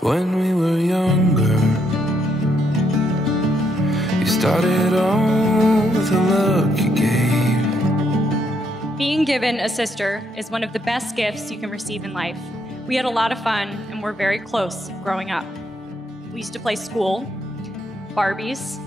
when we were younger. You started all with a look you gave. Being given a sister is one of the best gifts you can receive in life. We had a lot of fun and were very close growing up. We used to play school, Barbies,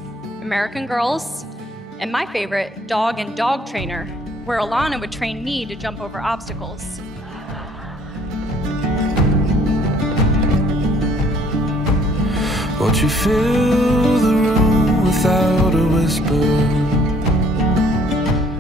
American Girls, and my favorite, dog and dog trainer, where Alannah would train me to jump over obstacles. Won't you fill the room without a whisper?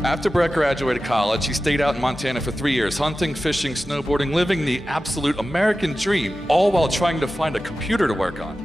After Brett graduated college, he stayed out in Montana for three years, hunting, fishing, snowboarding, living the absolute American dream, all while trying to find a computer to work on.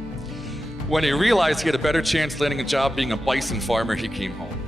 When he realized he had a better chance landing a job being a bison farmer, he came home.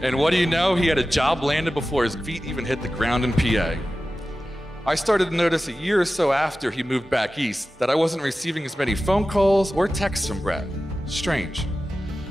And what do you know? He had a job landed before his feet even hit the ground in PA. I started to notice a year or so after he moved back east that I wasn't receiving as many phone calls or texts from Brett. Strange.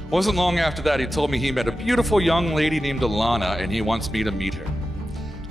Wasn't long after that he told me he met a beautiful young lady named Alannah and he wants me to meet her.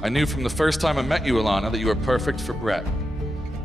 I knew from the first time I met you, Alannah, that you were perfect for Brett.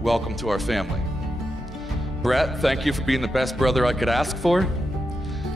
Welcome to our family. Brett, thank you for being the best brother I could ask for.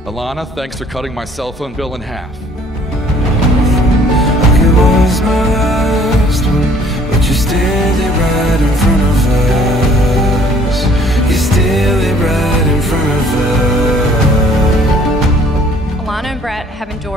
Alannah, thanks for cutting my cell phone bill in half.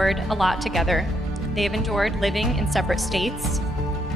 Endured a lot together. They have endured living in separate states,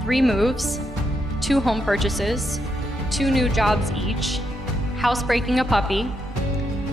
three moves, two home purchases, two new jobs each, housebreaking a puppy,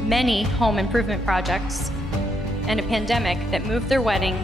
many home improvement projects, and a pandemic that moved their wedding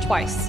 twice.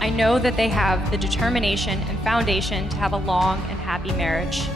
I know that they have the determination and foundation to have a long and happy marriage.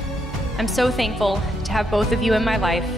I'm so thankful to have both of you in my life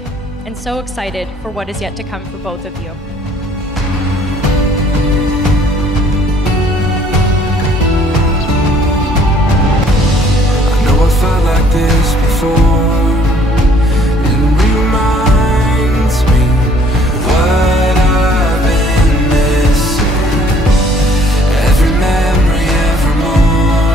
and so excited for what is yet to come for both of you. Before.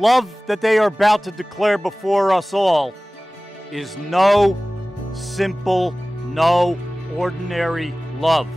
Love that they are about to declare before us all is no simple, no ordinary love.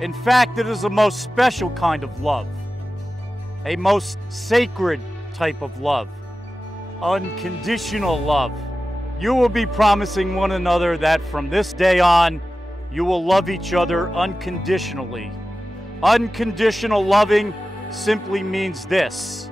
In fact, it is a most special kind of love, a most sacred type of love, unconditional love. You will be promising one another that from this day on, you will love each other unconditionally. Unconditional loving simply means this.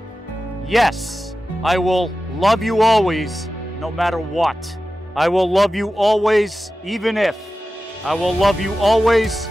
Yes, I will love you always, no matter what. I will love you always, even if. I will love you always,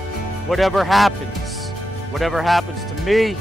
whatever happens. Whatever happens to me,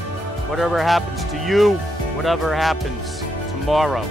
whatever happens to you, whatever happens tomorrow.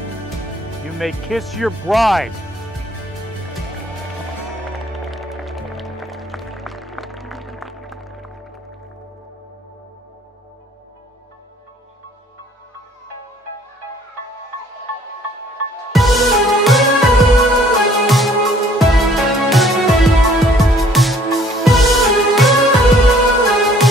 You may kiss your bride.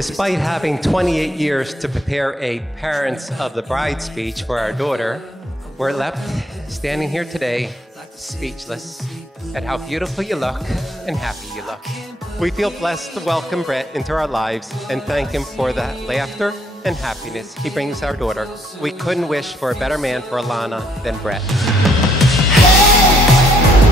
Despite having 28 years to prepare a Parents of the Bride speech for our daughter, we're left standing here today speechless at how beautiful you look and happy you look. We feel blessed to welcome Brett into our lives and thank him for the laughter and happiness he brings our daughter. We couldn't wish for a better man for Alannah than Brett.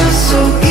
You're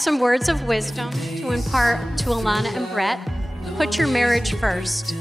some words of wisdom to impart to Alannah and Brett. Put your marriage first.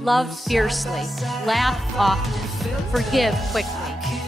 Love fiercely. Laugh often. Forgive quickly.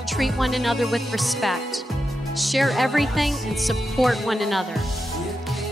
Treat one another with respect. Share everything and support one another.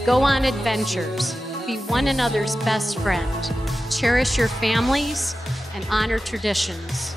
Go on adventures. Be one another's best friend. Cherish your families and honor traditions.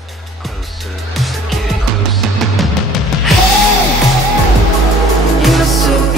You're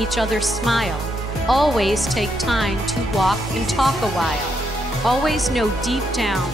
each other's smile. Always take time to walk and talk a while. Always know deep down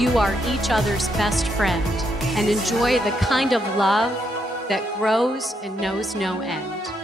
you are each other's best friend and enjoy the kind of love that grows and knows no end.